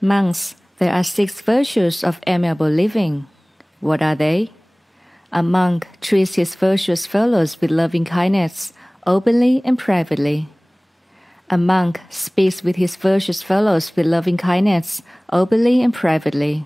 Monks, there are six virtues of amiable living. What are they? A monk treats his virtuous fellows with loving kindness, openly and privately. A monk speaks with his virtuous fellows with loving kindness, openly and privately.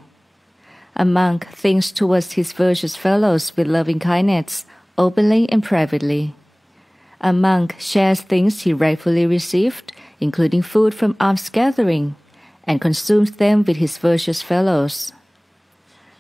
A monk thinks towards his virtuous fellows with loving kindness, openly and privately. A monk shares things he rightfully received, including food from alms gathering, and consumes them with his virtuous fellows.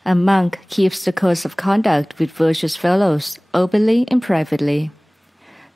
A monk keeps the codes of conduct with virtuous fellows, openly and privately.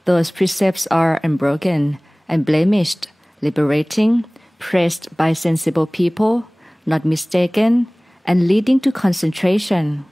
Those precepts are unbroken, unblemished, liberating, praised by sensible people, not mistaken, and leading to concentration.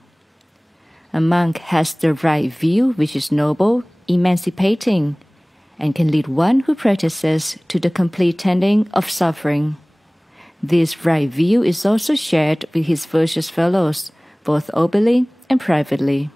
A monk has the right view, which is noble, emancipating, and can lead one who practices to the complete ending of suffering. This right view is also shared with his virtuous fellows, both openly and privately.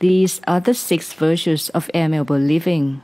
These are the six virtues of amiable living.